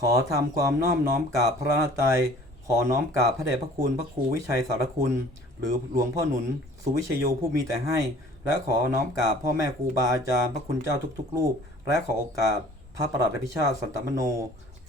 ขอทำความน้อมน้อมกราบพระนาตรัยขอน้อมกราบพระเดชพระคุณพระครูวิชัยสารคุณ หรือหลวงพ่อหนุน สุวิชยโยผู้มีแต่ให้ และขอน้อมกราบพ่อแม่ครูบาอาจารย์พระคุณเจ้าทุกๆ รูป และขอโอกาสพระประหลัดอภิชาติสันตมโน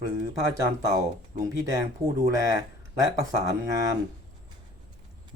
หรือพระอาจารย์เต่า หลวงพี่แดงผู้ดูแล และประสานงาน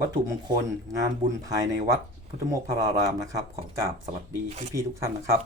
วัตถุมงคล งานบุญภายในวัดพุทธโมกพรารามนะครับ ขอกราบสวัสดีพี่ๆทุกท่านนะครับ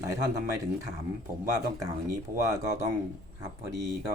หลายท่านทำไมถึงถาม ผมว่าต้องกล่าวอย่างนี้ เพราะว่าก็ต้องครับพอดีก็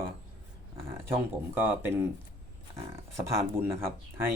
ช่องผมก็เป็นสะพานบุญนะครับ ให้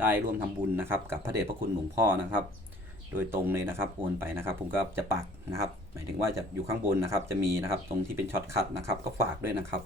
ได้ร่วมทำบุญนะครับ กับพระเดชพระคุณหลวงพ่อนะครับ โดยตรงเลยนะครับโอนไปนะครับ ผมก็จะปักนะครับ หมายถึงว่าจะอยู่ข้างบนนะครับ จะมีนะครับตรงที่เป็นช็อตคัทนะครับ ก็ฝากด้วยนะครับ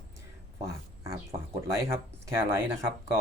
ฝากนะครับฝากกดไลค์ครับ แค่ไลค์นะครับ ก็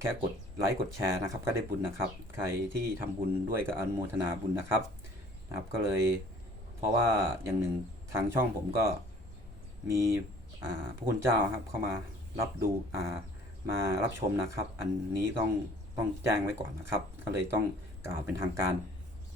แค่กดไลค์กดแชร์นะครับ ก็ได้บุญนะครับ ใครที่ทำบุญด้วยก็อนุโมทนาบุญนะครับนะครับ ก็เลย ราะว่าอย่างหนึ่งทางช่องผมก็มีอ่าพระคุณเจ้าครับเข้ามารับดูมารับชมนะครับ อันนี้ต้องต้องแจ้งไว้ก่อนนะครับ ก็เลยต้องกล่าวเป็นทางการ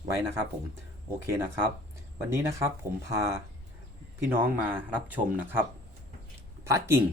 ไว้นะครับ ผมโอเคนะครับ วันนี้นะครับผมพาพี่น้องมารับชมนะครับพระกิ่ง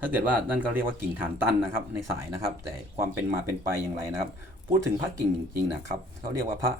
ถ้าเกิดว่านั่นก็เรียกว่ากิ่งฐานตันนะครับ ในสายนะครับ แต่ความเป็นมาเป็นไปอย่างไรนะครับ พูดถึงพระกิ่งจริงๆนะครับเขาเรียกว่าพระ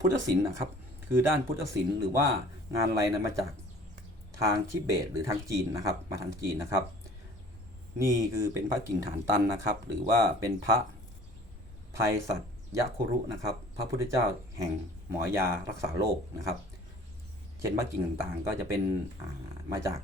พุทธศิลป์นะครับ คือด้านพุทธศิลป์หรือว่างานอะไรนะมาจากทางทิเบตหรือทางจีนนะครับ มาทางจีนนะครับ นี่คือเป็นพระกิ่งฐานตันนะครับ หรือว่าเป็นพระภัยสัตยคุรุนะครับ พระพุทธเจ้าแห่งหมอยารักษาโรคนะครับ เช่นพระกิ่งต่างๆ ก็จะเป็นามาจาก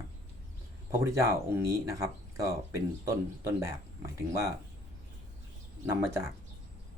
าพระพุทธเจ้าองค์นี้นะครับ ก็เป็นต้นต้นแบบหมายถึงว่านำมาจาก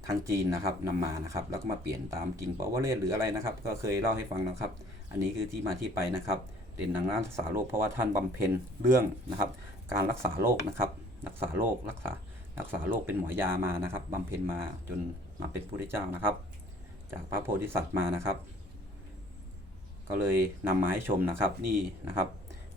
ทางจีนนะครับนำมานะครับ แล้วก็มาเปลี่ยนตามกิ่งปาวเรศหรืออะไรนะครับ ก็เคยเล่าให้ฟังนะครับ อันนี้คือที่มาที่ไปนะครับเด่นทางด้านรักษาโรคเพราะว่าท่านบำเพ็ญเรื่องนะครับ การรักษาโรคนะครับ รักษาโรครักษารักษาโรคเป็นหมอยามานะครับบำเพ็ญมาจนมาเป็นพระพุทธเจ้านะครับ จากพระโพธิสัตว์มานะครับ ก็เลยนำมาให้ชมนะครับนี่นะครับ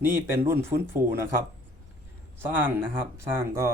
นี่เป็นรุ่นฟื้นฟูนะครับ สร้างนะครับสร้างก็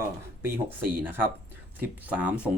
ปี 64 นะครับ 13สง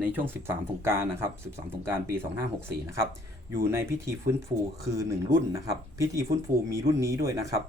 ในช่วง 13 สงการนะครับ 13 สงการปี 2564 นะครับ อยู่ในพิธีฟื้นฟูคือ 1 รุ่นนะครับ พิธีฟื้นฟูมีรุ่นนี้ด้วยนะครับ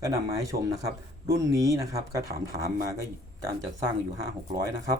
ก็นำมาให้ชมนะครับ รุ่นนี้นะครับก็ถามถามมาก็การจัดสร้างอยู่ 5 600 นะครับ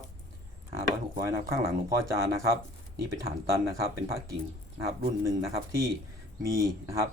500 600 นะครับ ข้างหลังหลวงพ่อจานนะครับ นี่เป็นฐานตันนะครับ เป็นพระกิ่งนะครับ รุ่นหนึ่งนะครับที่มีนะครับ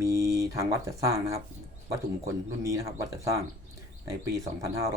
มีทางวัดจัดสร้างนะครับ วัตถุมงคลรุ่นนี้นะครับ วัดจัดสร้าง ในปี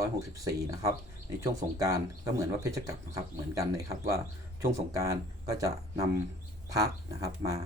2564 นะครับ ในช่วงสงการก็เหมือนว่าเพชรกับนะครับ เหมือนกันเลยครับว่าช่วงสงการก็จะนำพระนะครับมา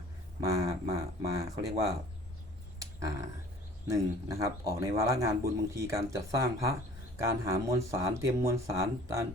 มา มา มาเขาเรียกว่า อ่าหนึ่งนะครับ ออกในวาระงานบุญบางทีการจัดสร้างพระ การหามวลสาร เตรียมมวลสารการ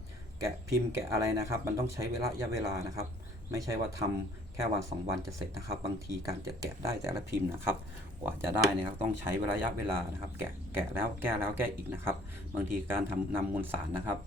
แกะพิมพ์แกะอะไรนะครับ มันต้องใช้เวลาระยะเวลานะครับ ไม่ใช่ว่าทำแค่วันสองวันจะเสร็จนะครับ บางทีการจะแกะได้แต่ละพิมพ์นะครับ กว่าจะได้นะครับต้องใช้ระยะเวลานะครับ แกะแกะแล้วแก้แล้วแก้อีกนะครับ บางทีการทำนำมวลสารนะครับ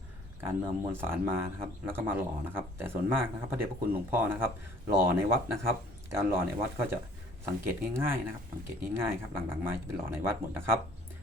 การนำมวลสารมานะครับ แล้วก็มาหล่อนะครับ แต่ส่วนมากนะครับ พระเดชพระคุณหลวงพ่อนะครับ หล่อในวัดนะครับ การหล่อในวัดก็จะสังเกตง่ายๆนะครับ สังเกตง่ายๆครับ หลังๆมาจะเป็นหล่อในวัดหมดนะครับ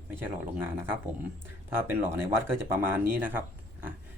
ไม่ใช่หล่อโรงงานนะครับ ผม ถ้าเป็นหล่อในวัดก็จะประมาณนี้นะครับ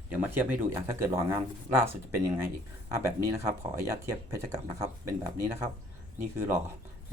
เดี๋ยวมาเทียบให้ดูอะถ้าเกิดหล่องานล่าสุดจะเป็นยังไงอีกอะแบบนี้นะครับ ขออนุญาตเทียบเพชรกรรมนะครับ เป็นแบบนี้นะครับ นี่คือหล่อ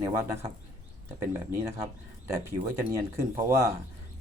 ในวัดนะครับ จะเป็นแบบนี้นะครับ แต่ผิวก็จะเนียนขึ้น เพราะว่า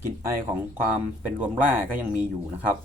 กลิ่นไอของความเป็นรวมแร่ก็ยังมีอยู่นะครับ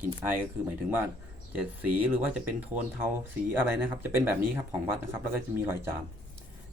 กลิ่นไอก็คือหมายถึงว่าเจ็ดสีหรือว่าจะเป็นโทนเทาสีอะไรนะครับ จะเป็นแบบนี้ครับของวัดนะครับ แล้วก็จะมีรอยจาน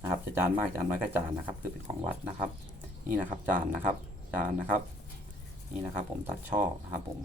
นะครับจะจานมากจานน้อยก็จานนะครับ คือเป็นของวัดนะครับ นี่นะครับจานนะครับ จานนะครับ นี่นะครับ ผมตัดช่อนะครับผม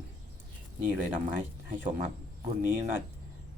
นี่เลยนำมาให้ให้ชมครับรุ่นนี้น่า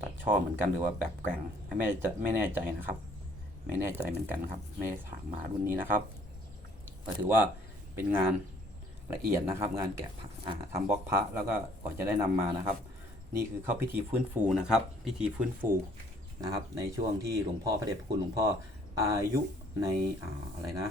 ตัดช่อเหมือนกันหรือว่าแบบแกว่งไม่จะไม่แน่ใจนะครับ ไม่แน่ใจเหมือนกันครับ ไม่ได้ถามมารุ่นนี้นะครับ ก็ถือว่าเป็นงานละเอียดนะครับ งานแกะพระอ่าทำบล็อกพระแล้วก็ก่อนจะได้นำมานะครับ นี่คือเข้าพิธีฟื้นฟูนะครับ พิธีฟื้นฟูนะครับ ในช่วงที่หลวงพ่อพระเดชพระคุณหลวงพ่ออายุในออะไรนะ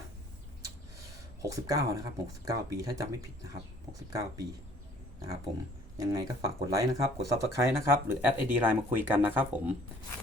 69 นะครับ 69 ปีถ้าจำไม่ผิดนะครับ 69 ปีนะครับผม ยังไงก็ฝากกดไลค์นะครับ กด subscribe นะครับ หรือแอดไอดีไลน์มาคุยกันนะครับผม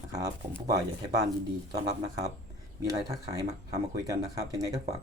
นะครับ ผมผู้บ่าวใหญ่ไทยบ้านยินดีต้อนรับนะครับ มีอะไรทักขายมาทำมาคุยกันนะครับ ยังไงก็ฝาก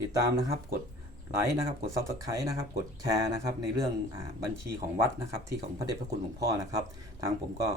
ติดตามนะครับ กดไลค์นะครับ กด subscribe นะครับ กดแชร์นะครับ ในเรื่องอบัญชีของวัดนะครับ ที่ของพระเดชพระคุณหลวงพ่อนะครับ ทางผมก็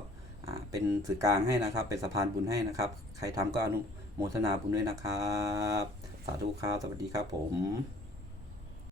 เป็นสื่อกลางให้นะครับ เป็นสะพานบุญให้นะครับ ใครทำก็อนุโมทนาบุญด้วยนะครับ สาธุครับ สวัสดีครับผม